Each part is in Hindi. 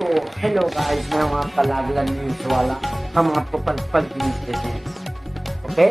तो हेलो गाइस मैं हूँ आपका लाडला न्यूज़ वाला। हम आपको पल पल न्यूज़ देते हैं। ओके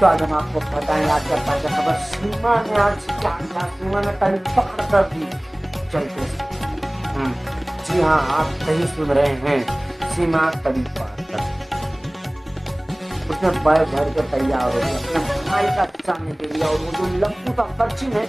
तो आज हम आपको बताएँ आज का ताज़ा खबर? सीमा ने आज क्या किया सीमा ने कल पकड़ कर दी चलते हम्म, जी हाँ आप सही सुन रहे हैं। सीमा कभी पार उसने बैग भर के तैयार हो गया अपने भाई का जाने के लिए और वो जो लप्पू का सचिन है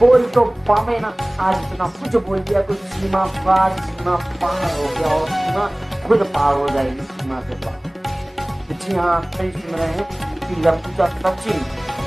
बोल तो पावे ना। आज इतना कुछ बोल दिया कुछ सीमा पार सीमा पार हो गया और सीमा खुद पार हो जाएगी सीमा के पार। जी हाँ सही सुन रहे हैं कि लप्पू का सचिन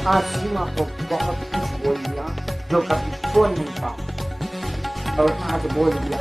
आज सीमा को बहुत कुछ बोल दिया जो कभी बोल नहीं पाओ और आज बोल दिया,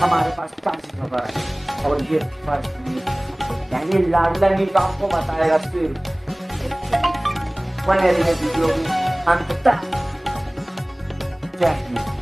हमारे पास ताजी खबर है। और ये न्यूज़ यानी लाडला न्यूज़ आपको बताएगा सिर्फ़। बने रहिए वीडियो में अंत तक Thank.